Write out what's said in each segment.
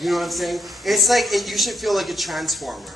You know what I'm saying? It's like it, you should feel like a transformer.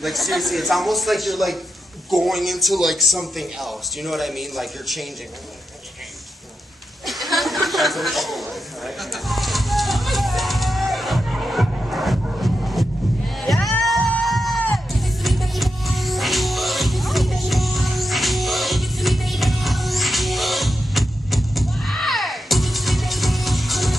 Like seriously, it's almost like you're like going into like something else. Do you know what I mean? Like you're changing.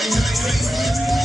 straight to the dream.